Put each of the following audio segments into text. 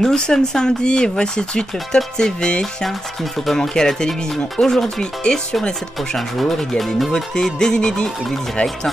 Nous sommes samedi et voici de suite le Top TV, ce qu'il ne faut pas manquer à la télévision aujourd'hui et sur les 7 prochains jours. Il y a des nouveautés, des inédits et des directs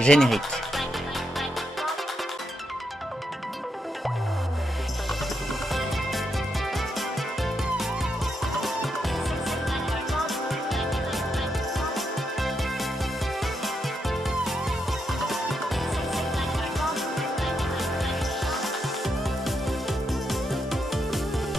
génériques.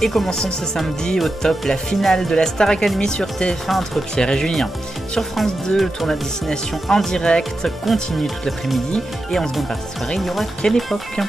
Et commençons ce samedi au top la finale de la Star Academy sur TF1 entre Pierre et Julien. Sur France 2, le tournoi de destination en direct continue toute l'après-midi et en seconde partie de soirée, il y aura quelle époque?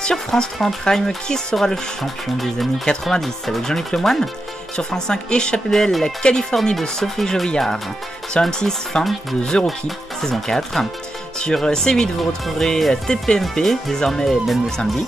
Sur France 3 en prime, qui sera le champion des années 90 avec Jean-Luc Lemoyne? Sur France 5, Échappée belle, la Californie de Sophie Jovillard. Sur M6, fin de The Rookie, saison 4. Sur C8, vous retrouverez TPMP, désormais même le samedi.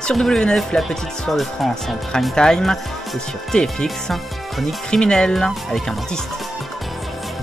Sur W9, la petite histoire de France en prime time. Et sur TFX, chronique criminelle avec un dentiste.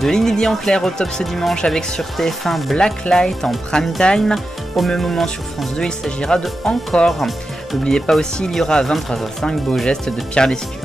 De l'inédit en clair au top ce dimanche avec sur TF1 Blacklight en prime time. Au même moment sur France 2, il s'agira de Encore. N'oubliez pas aussi, il y aura à 23h05 Beau geste de Pierre Lescure.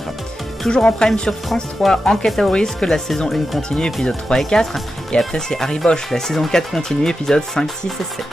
Toujours en prime sur France 3, Enquête à haut la saison 1 continue, épisode 3 et 4. Et après c'est Harry Bosch, la saison 4 continue, épisode 5, 6 et 7.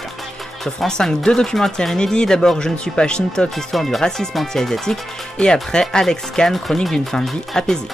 Sur France 5, deux documentaires inédits. D'abord, Je ne suis pas Shintok, histoire du racisme anti-asiatique. Et après, Alex Kahn, chronique d'une fin de vie apaisée.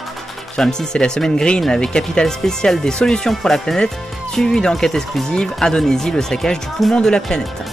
Sur M6, c'est la semaine green avec capital spécial des solutions pour la planète, suivi d'enquête exclusive Indonésie, le saccage du poumon de la planète.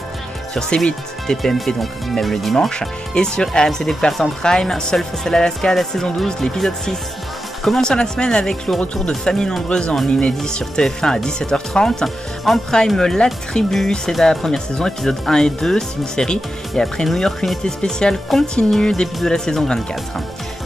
Sur C8, TPMP donc même le dimanche. Et sur AMC Découverte en Prime, Seul face à l'Alaska, la saison 12, l'épisode 6. Commençons la semaine avec le retour de Famille Nombreuse en inédit sur TF1 à 17h30. En prime, La Tribu, c'est la première saison, épisode 1 et 2, c'est une série. Et après New York Unité Spéciale continue, début de la saison 24.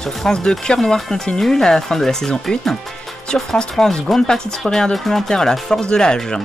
Sur France 2, Cœur Noir continue, la fin de la saison 1. Sur France 3, en seconde partie de soirée, un documentaire La Force de l'âge.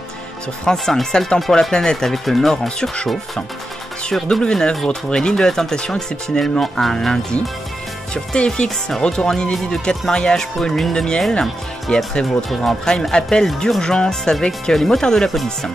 Sur France 5, Sale temps pour la planète avec le Nord en surchauffe. Sur W9, vous retrouverez l'île de la Tentation exceptionnellement un lundi. Sur TFX, retour en inédit de 4 mariages pour une lune de miel. Et après, vous retrouverez en prime Appel d'urgence avec les motards de la police.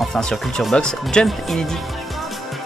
Enfin, sur Culture Box, Jump inédit.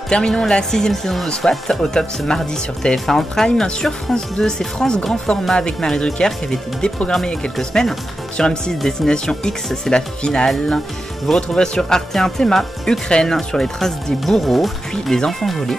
Terminons la sixième saison de SWAT, au top ce mardi sur TF1 en prime. Sur France 2, c'est France Grand Format avec Marie Drucker qui avait été déprogrammée il y a quelques semaines. Sur M6, Destination X, c'est la finale. Vous retrouverez sur Arte un thème Ukraine, sur les traces des bourreaux, puis les enfants volés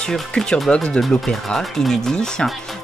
sur Culture Box de l'opéra inédit,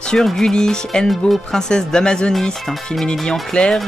sur Gulli, Enbo, Princesse d'Amazonie, c'est un film inédit en clair,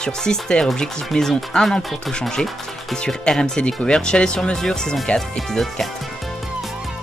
sur Sister, Objectif Maison, Un an pour tout changer, et sur RMC Découverte, Chalet sur mesure, saison 4, épisode 4.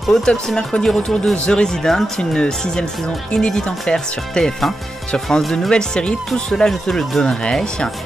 Au top ce mercredi, retour de The Resident, une sixième saison inédite en clair sur TF1. Sur France de nouvelles séries, tout cela je te le donnerai.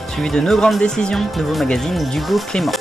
Suivi de nos grandes décisions, nouveau magazine d'Hugo Clément.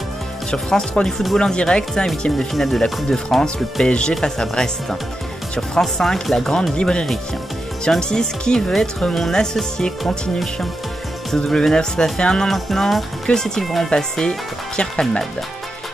Sur France 3 du football en direct, 8 de finale de la Coupe de France, le PSG face à Brest. Sur France 5, la grande librairie. Sur M6, qui veut être mon associé? Continue. Sur W9, ça fait un an maintenant. Que s'est-il vraiment passé? Pour Pierre Palmade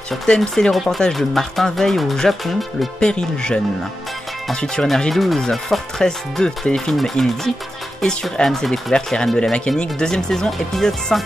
Sur TMC, les reportages de Martin Veil au Japon, le péril jeune. Ensuite sur Énergie 12, Fortress 2, téléfilm inédit. Et sur AMC Découverte, Les Reines de la Mécanique, deuxième saison, épisode 5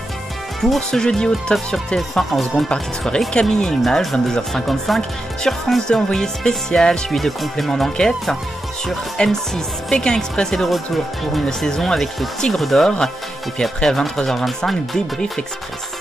pour ce jeudi au top sur TF1 en seconde partie de soirée, Camille et Images, 22h55, sur France 2 envoyé spécial, suivi de compléments d'enquête, sur M6, Pékin Express est de retour pour une saison avec le Tigre d'Or, et puis après à 23h25, Débrief Express.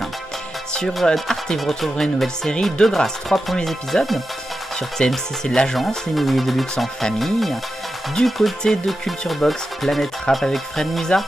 Sur euh, Arte, vous retrouverez une nouvelle série, De grâce, trois premiers épisodes. Sur TMC, c'est l'agence, l'immobilier de luxe en famille. Du côté de Culture Box, Planète Rap avec Fred Musa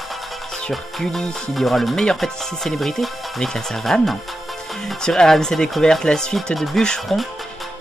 sur Gulli, il y aura le meilleur pâtissier célébrité avec la savane. Sur RMC Découverte, la suite de Bûcheron.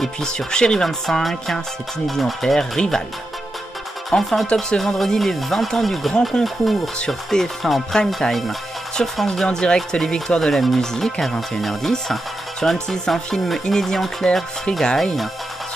Et puis sur Chéri 25, c'est inédit en clair, Rival. Enfin au top ce vendredi, les 20 ans du grand concours sur TF1 en prime time. Sur France 2 en direct, les victoires de la musique à 21h10. Sur M6, un film inédit en clair, Free Guy.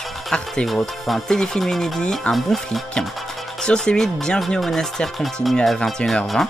Sur Arte, un téléfilm inédit, Un bon flic. Sur C8, Bienvenue au monastère continue à 21h20.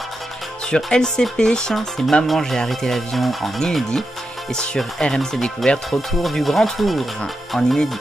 Sur LCP, c'est Maman, j'ai arrêté l'avion en inédit. Et sur RMC Découverte, retour du grand tour en inédit.